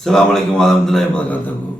அஸ்ஸலாமு அலைக்கும் வரமத்துல்லாஹி வபரகாத்துஹு.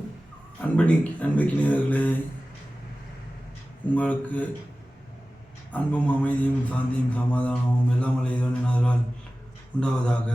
அன்பினி அன்பிக்கினியர்களே உங்களுக்கு அன்பும் அமைதியும் சாந்தியும் சமாதானமும் எல்லாம் வல்ல இறைவனின் உண்டாவதாக.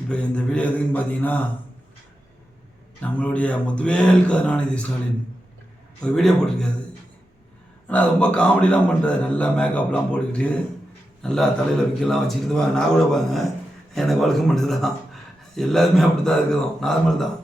இப்போ இந்த வீடியோ எதுக்குன்னு பார்த்தீங்கன்னா நம்மளுடைய முத்துவேல் கருணாநிதி ஸ்டாலின் ஒரு வீடியோ போட்டிருக்காரு. ஆனால் ரொம்ப காமெடிலாம் பண்ணுறது நல்லா மேக்கப்லாம் போட்டுக்கிட்டு நல்லா தலையில் விற்கலாம் வச்சுக்கிட்டு வாங்க நான் கூட பாருங்க எனக்கு வழக்கம் மட்டும் தான் எல்லாருமே அப்படி தான் இருக்கிறோம் நார்மல் தான்.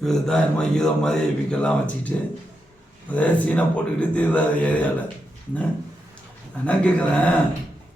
இவர் தான் என்னமோ ஈரோ மாதிரி விக்கெல்லாம் வச்சுக்கிட்டு ஒரே சீனை போட்டுக்கிட்டு திருந்தாரு ஏரியாவில் என்ன? என்ன கேட்குறேன்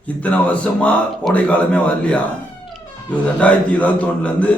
இத்தனை வருஷமாக கோடை காலமே வரலையா? இவர் ரெண்டாயிரத்தி இருபத்தொன்னுலேருந்து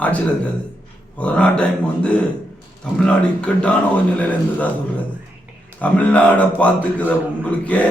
ஆட்சியில் இருக்காது கொரோனா டைம் வந்து தமிழ்நாடு இக்கட்டான ஒரு நிலையில் இருந்ததா சொல்கிறாரு தமிழ்நாடை பார்த்துக்கிற உங்களுக்கே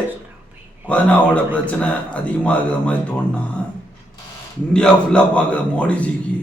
கொரோனாவோட பிரச்சனை அதிகமாக இருக்கிற மாதிரி தோணுனா இந்தியா ஃபுல்லாக பார்க்குற மோடிஜிக்கு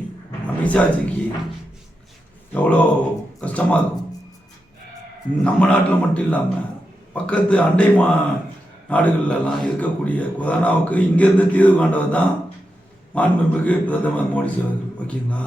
அமித்ஷாஜிக்கு எவ்வளோ கஷ்டமாக இருக்கும். நம்ம நாட்டில் மட்டும் இல்லாமல் பக்கத்து அண்டை மா நாடுகள்லாம் இருக்கக்கூடிய கொரோனாவுக்கு இங்கேருந்து தீர்வு காண்டவர் தான் மாண்புமிகு பிரதமர் மோடிஜி அவர்கள் ஓகேங்களா?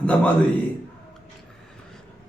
அந்த மாதிரி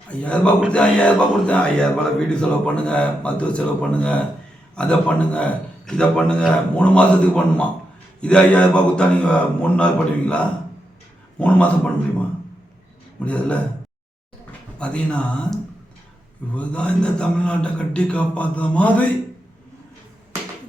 ஐயாயிரம் ரூபாய் கொடுத்தேன் ஐயாயிரம் ரூபாய் கொடுத்தேன். ஐயாயிரம் ரூபாய் வீட்டு செலவு பண்ணுங்கள் மருத்துவ செலவு பண்ணுங்கள் அதை பண்ணுங்கள் இதை பண்ணுங்கள் மூணு மாதத்துக்கு பண்ணுமா? இதே ஐயாயிரம் ரூபாய் கொடுத்தா நீங்கள் மூணு நாள் பண்ணுவீங்களா? மூணு மாதம் பண்ண முடியுமா? முடியாதுல்ல? பார்த்தீங்கன்னா இவர் தான் இந்த தமிழ்நாட்டை கட்டி காப்பாற்றுற மாதிரி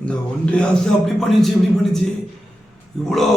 இந்த ஒன்றிய அரசு அப்படி பண்ணிச்சு இப்படி பண்ணிச்சு. இவ்வளோ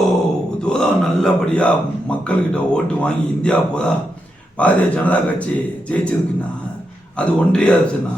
தூரம் நல்லபடியாக மக்கள்கிட்ட ஓட்டு வாங்கி இந்தியா போதா பாரதிய ஜனதா கட்சி ஜெயிச்சிருக்குன்னா அது ஒன்றிய அரசுன்னா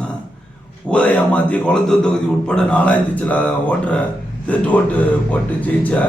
ஊரை ஏமாற்றி குளத்தூர் தொகுதி உட்பட நாலாயிரத்தி சில ஓட்டுற திருட்டு ஓட்டு போட்டு ஜெயிச்சா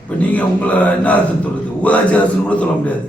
இப்போ நீங்கள் உங்களை என்ன அரசுன்னு சொல்கிறது ஊராட்சி அரசுன்னு கூட சொல்ல முடியாது.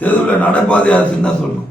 தெருவில் நடைபாதை அரசுன்னு தான் சொல்லணும்.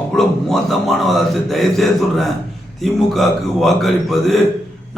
அவ்வளோ மோசமான ஒரு அரசு. தயவுசெய்து சொல்கிறேன் திமுகவுக்கு வாக்களிப்பது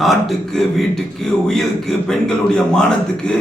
நாட்டுக்கு வீட்டுக்கு உயிருக்கு பெண்களுடைய மானத்துக்கு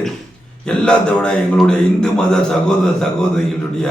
எல்லாத்தை விட எங்களுடைய இந்து மத சகோதர சகோதரிகளுடைய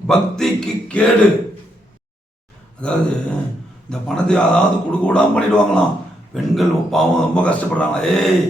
பக்திக்கு கேடு. அதாவது இந்த பணத்தை யாராவது கொடுக்க விடாமல் பண்ணிடுவாங்களாம். பெண்கள் பாவம் ரொம்ப கஷ்டப்படுறாங்க. ஏய்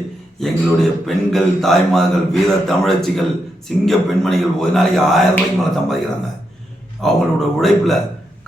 எங்களுடைய பெண்கள் தாய்மார்கள் வீர தமிழச்சிகள் சிங்க பெண்மணிகள் ஒரு நாளைக்கு ஆயிரம் ரூபாய்க்கு மேலே சம்பாதிக்கிறாங்க. அவங்களோட உழைப்பில்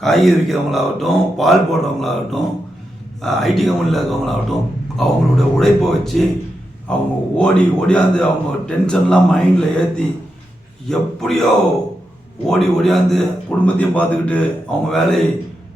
காய்கறி விற்கிறவங்களாகட்டும் பால் போடுறவங்களாகட்டும் ஐடி கம்பெனியில் இருக்கிறவங்களாகட்டும் அவங்களோட உழைப்பை வச்சு அவங்க ஓடி ஓடியாந்து அவங்க டென்ஷன்லாம் மைண்டில் ஏற்றி எப்படியோ ஓடி ஓடியாந்து குடும்பத்தையும் பார்த்துக்கிட்டு அவங்க வேலையை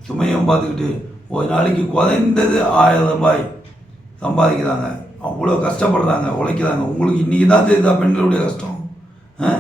சுமையும் பார்த்துக்கிட்டு ஒரு நாளைக்கு குறைந்தது ஆயிரம் ரூபாய் சம்பாதிக்கிறாங்க. அவ்வளோ கஷ்டப்படுறாங்க உழைக்கிறாங்க. உங்களுக்கு இன்றைக்கி தான் தெரியுதா பெண்களுடைய கஷ்டம்? ஆ?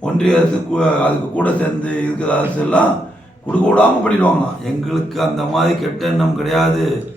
ஒன்றிய அரசு கூ- அதுக்கு கூட சேர்ந்து இருக்கிற அரசு எல்லாம் கொடுக்க விடாமல் பண்ணிடுவாங்களாம். எங்களுக்கு அந்த மாதிரி கெட்ட எண்ணம் கிடையாது.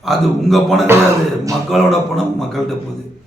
அது உங்கள் பணம் கிடையாது. மக்களோட பணம் மக்கள்கிட்ட போகுது.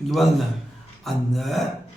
இங்கே பாருங்க. அந்த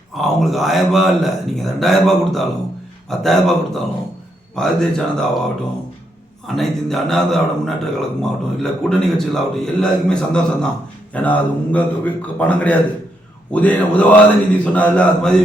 அவங்களுக்கு ஆயிரம் ரூபாய் இல்லை. நீங்கள் ரெண்டாயிரம் ரூபாய் கொடுத்தாலும் பத்தாயிரம் கொடுத்தாலும் பாரதிய ஜனதாவாகட்டும் அனைத்து இந்த அண்ணா திராவிட முன்னேற்ற கழகமாகட்டும் இல்லை கூட்டணி கட்சிகளாகட்டும் எல்லாருக்குமே சந்தோஷம் தான் ஏன்னா அது உங்கள் பணம் கிடையாது. உதய உதவாத நிதி சொன்னார்ல அது மாதிரி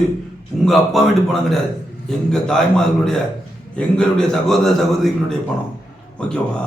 உங்கள் அப்பா வீட்டு பணம் கிடையாது. எங்கள் தாய்மார்களுடைய எங்களுடைய சகோதர சகோதரிகளுடைய பணம். ஓகேவா?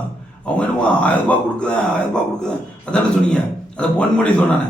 அவங்க என்னமோ ஆயிரம் ரூபாய் கொடுக்குறேன் ஆயிரம் ரூபாய் கொடுக்குறேன் அதானே சொன்னீங்க. அதை பொன்மொழி சொன்னானே.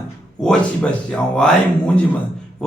ஓசி பஸ் அவன் வாய் மூஞ்சி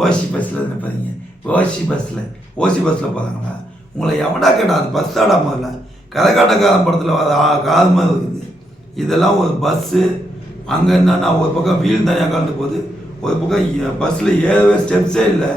ஓசி பஸ்ஸில் இருந்து பாருங்க. ஓசி பஸ்ஸில் ஓசி பஸ்ஸில் போகிறாங்களா உங்களை எவன்டா கேட்டா அது பஸ் ஆடா முதல்ல. கரகாட்டக்காரன் படத்தில் வர ஆ- இருக்குது. இதெல்லாம் ஒரு பஸ்ஸு அங்கே என்னன்னா ஒரு பக்கம் வீல் தனியாக கலந்து போகுது. ஒரு பக்கம் பஸ்ஸில் ஏறவே ஸ்டெப்ஸே இல்லை.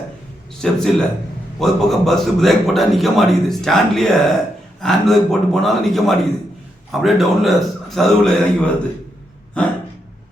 ஸ்டெப்ஸ் இல்லை. ஒரு பக்கம் பஸ்ஸு பிரேக் போட்டால் நிற்க மாட்டேங்குது. ஸ்டாண்ட்லேயே ஹேண்ட் பிரேக் போட்டு போனாலும் நிற்க மாட்டேங்குது. அப்படியே டவுனில் சதுவில் இறங்கி வருது. ஆ?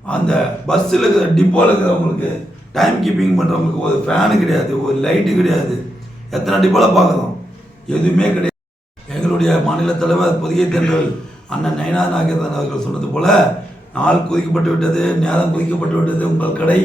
அந்த பஸ்ஸில் இருக்கிற டிப்போவில் இருக்கிறவங்களுக்கு டைம் கீப்பிங் பண்ணுறவங்களுக்கு ஒரு ஃபேனு கிடையாது ஒரு லைட்டு கிடையாது. எத்தனை டிப்போவில் பார்க்குறோம்? எதுவுமே கிடையாது. எங்களுடைய மாநில தலைவர் பொதிகை தென்றல் அண்ணன் நயனா நாகேந்திரன் அவர்கள் சொன்னது போல நாள் குதிக்கப்பட்டு விட்டது நேரம் குதிக்கப்பட்டு விட்டது உங்கள் கடை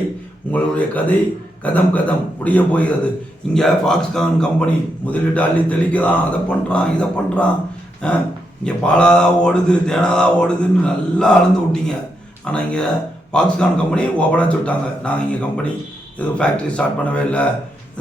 உங்களுடைய கதை கதம் கதம் முடிய போகிறது. இங்கே ஃபாக்ஸ்கான் கம்பெனி முதலீட்டு அள்ளி தெளிக்கிறான் அதை பண்ணுறான் இதை பண்ணுறான் இங்கே பாலாதா ஓடுது தேனாதா ஓடுதுன்னு நல்லா அளந்து விட்டீங்க. ஆனால் இங்கே ஃபாக்ஸ்கான் கம்பெனி ஓப்பனாக சொல்லிட்டாங்க. நாங்கள் இங்கே கம்பெனி எதுவும் ஃபேக்ட்ரி ஸ்டார்ட் பண்ணவே இல்லை.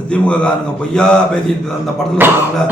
திமுக காரங்க பொய்யா பேசிட்டு அந்த படத்தில் சொல்கிறாங்களே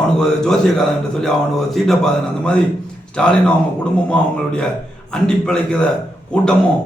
அவனுக்கு ஒரு ஜோசியக்காரங்கிட்ட சொல்லி அவனுக்கு ஒரு சீட்டை பாருங்க அந்த மாதிரி ஸ்டாலின் அவங்க குடும்பமும் அவங்களுடைய அண்டி பிழைக்கிற கூட்டமும்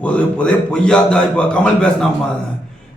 ஒரு ஒரே பொய்யா தான் இப்போ கமல் பேசினா பாருங்க.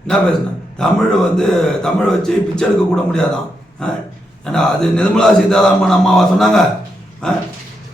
என்ன பேசினேன் தமிழ் வந்து தமிழை வச்சு பிச்சை எடுக்க கூட முடியாதான். ஆ? ஏன்னா அது நிர்மலா சீதாராமன் அம்மாவை சொன்னாங்க. ஆ?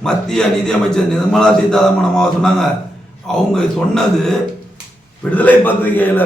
மத்திய நிதியமைச்சர் நிர்மலா சீதாராமன் அம்மாவை சொன்னாங்க. அவங்க சொன்னது விடுதலை பத்திரிகையில்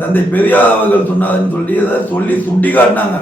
தந்தை பெரியார் அவர்கள் சொன்னாருன்னு சொல்லி அதை சொல்லி சுட்டி காட்டினாங்க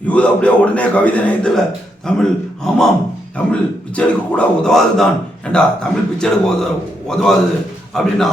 இவர் அப்படியே உடனே கவிதை நேயத்தில் தமிழ் ஆமாம் தமிழ் பிச்சை கூட உதவாது தான். ஏண்டா தமிழ் பிச்சை எடுக்க உத உதவாது? அப்படின்னு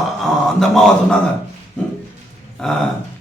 அந்த அம்மாவா சொன்னாங்க. ம்?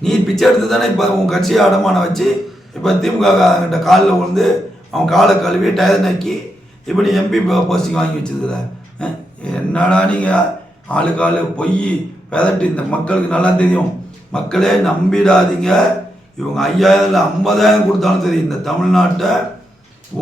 நீ பிச்சை எடுத்து தானே இப்போ உன் கட்சியை அடமானம் வச்சு இப்போ திமுக கிட்ட காலில் விழுந்து அவன் காலை கழுவி டயர் நக்கி இப்போ நீ எம்பி போஸ்டிங் வாங்கி வச்சிருக்கிற. என்னடா நீங்கள் ஆளுக்கு ஆள் பொய் பெதட்டு. இந்த மக்களுக்கு நல்லா தெரியும். மக்களே நம்பிடாதீங்க. இவங்க ஐயாயிரம் இல்லை ஐம்பதாயிரம் கொடுத்தாலும் சரி இந்த தமிழ்நாட்டை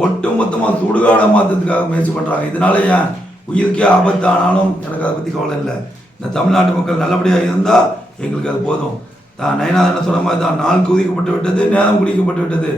ஒட்டு மொத்தமாக சுடுகாடாக மாற்றுறதுக்காக முயற்சி பண்ணுறாங்க இதனால ஏன்? உயிருக்கே ஆபத்து ஆனாலும் எனக்கு அதை பற்றி கவலை இல்லை. இந்த தமிழ்நாட்டு மக்கள் நல்லபடியாக இருந்தால் எங்களுக்கு அது போதும். தான் நயனார் என்ன சொன்ன மாதிரி தான் நாள் குதிக்கப்பட்டு விட்டது நேரம் குடிக்கப்பட்டு விட்டது.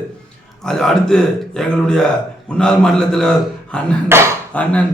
அது அடுத்து எங்களுடைய முன்னாள் மாநிலத்தில் அண்ணன் அண்ணன்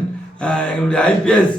எங்களுடைய ஐபிஎஸ்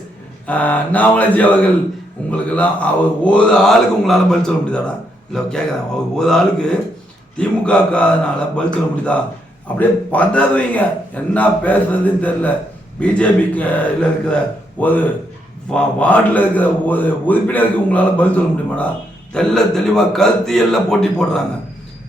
அண்ணாமலைஜி அவர்கள் உங்களுக்கெல்லாம் அவர் ஒரு ஆளுக்கு உங்களால் பதில் சொல்ல முடியாதாடா? இல்லை கேட்குறேன் ஒரு ஆளுக்கு திமுக காரனால பதில் சொல்ல முடியுதா? அப்படியே பதறுவீங்க. என்ன பேசுறதுன்னு தெரில பிஜேபிக்கு இல்லை இருக்கிற ஒரு வா- வார்டில் இருக்கிற ஒரு உறுப்பினருக்கு உங்களால் பதில் சொல்ல முடியுமாடா? தெல்ல தெளிவாக கருத்தியல்ல போட்டி போடுறாங்க.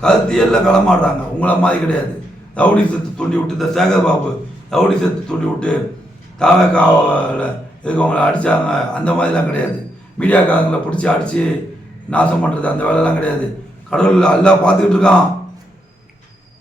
கருத்தியல்ல களமாடுறாங்க. உங்களை மாதிரி கிடையாது. ரவுடி சத்து தூண்டி விட்டு இந்த சேகர் பாபு ரவுடி சத்து தூண்டி விட்டு தாவக்காவில் இருக்கவங்கள அடித்தாங்க அந்த மாதிரிலாம் கிடையாது. மீடியாக்காரங்களை பிடிச்சி அடித்து நாசம் பண்ணுறது அந்த வேலைலாம் கிடையாது. கடவுள் எல்லாம் பார்த்துக்கிட்டு இருக்கான்.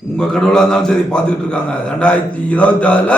உங்கள் கடவுளாக இருந்தாலும் சரி பார்த்துக்கிட்டு இருக்காங்க. ரெண்டாயிரத்தி இருபத்தி ஆறில்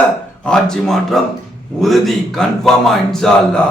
ஆட்சி மாற்றம் உறுதி கன்ஃபார்மாக இன்ஷா அல்லா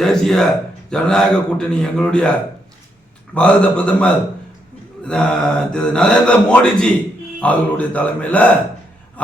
தேசிய ஜனநாயக கூட்டணி எங்களுடைய பாரத பிரதமர் திரு நரேந்திர மோடிஜி அவர்களுடைய தலைமையில்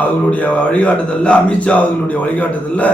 அவர்களுடைய வழிகாட்டுதலில் அமித்ஷா அவர்களுடைய வழிகாட்டுதலில்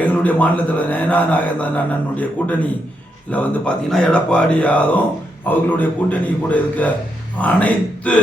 எங்களுடைய மாநிலத்தில் நயனா நாகேந்திரன் அண்ணனுடைய இல்லை வந்து பார்த்தீங்கன்னா எடப்பாடி யாரும் அவர்களுடைய கூட்டணி கூட இருக்க அனைத்து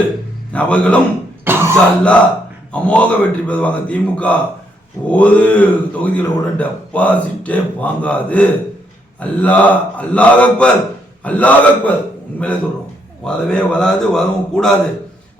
நபர்களும் அல்லாஹ் அமோக வெற்றி பெறுவாங்க. திமுக ஒரு தொகுதியில் கூட டெபாசிட்டே வாங்காது. அல்லா அல்லாஹ் அக்பர் அல்லாஹ் அக்பர். உண்மையிலே சொல்கிறோம் வரவே வராது வரவும் கூடாது.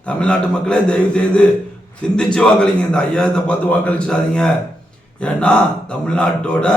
தமிழ்நாட்டு மக்களே தயவு செய்து சிந்திச்சு வாக்களிங்க. இந்த ஐயாயிரத்தை பார்த்து வாக்களிச்சிடாதீங்க. ஏன்னா தமிழ்நாட்டோட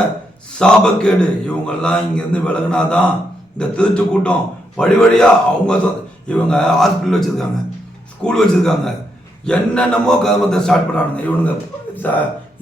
சாபக்கேடு. இவங்கெல்லாம் இங்கேருந்து விலகினாதான் இந்த திருட்டு கூட்டம் வழி வழியாக அவங்க இவங்க ஹாஸ்பிட்டல் வச்சுருக்காங்க ஸ்கூல் வச்சுருக்காங்க. என்னென்னமோ கதமத்தை ஸ்டார்ட் பண்ணுறானுங்க இவனுங்க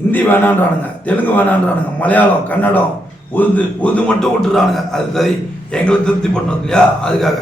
ஹிந்தி வேணான்றானுங்க தெலுங்கு வேணான்றானுங்க மலையாளம் கன்னடம் உருது உருது மட்டும் விட்டுறானுங்க. அது சரி எங்களை திருப்தி பண்ணணும் இல்லையா? அதுக்காக.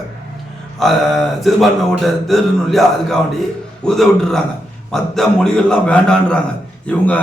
சிறுபான்மை ஓட்ட திருடணும் இல்லையா? அதுக்காக வேண்டி உருதை விட்டுறாங்க. மற்ற மொழிகள்லாம் வேண்டான்றாங்க. இவங்க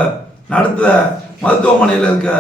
நடத்துகிற மருத்துவமனையில் இருக்க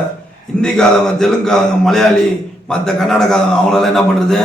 ஹிந்திக்காரங்க தெலுங்குக்காரங்க மலையாளி மற்ற கன்னடக்காரங்க அவங்களெல்லாம் என்ன பண்ணுறது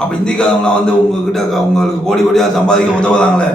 அப்போ ஹிந்திக்காரங்களாம் வந்து உங்ககிட்ட உங்களுக்கு கோடி கோடியாக சம்பாதிக்க உதவுறாங்களே.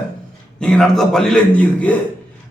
நீங்கள் நடத்துகிற பள்ளியில் ஹிந்தி இருக்குது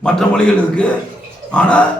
மற்ற மொழிகள் இருக்குது ஆனால்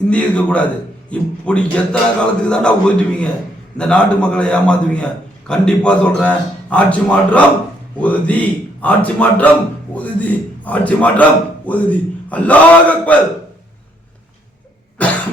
ஹிந்தி இருக்கக்கூடாது இப்படி எத்தனை காலத்துக்கு தாண்டா போயிட்டுவீங்க? இந்த நாட்டு மக்களை ஏமாத்துவீங்க. கண்டிப்பாக சொல்கிறேன் ஆட்சி மாற்றம் உறுதி. ஆட்சி மாற்றம் உறுதி. ஆட்சி மாற்றம் உறுதி. அல்லாஹ் அக்பர்.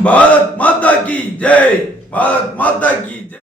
பாரத் மாதா கி ஜெய் பாரத் மாதா கி ஜெய்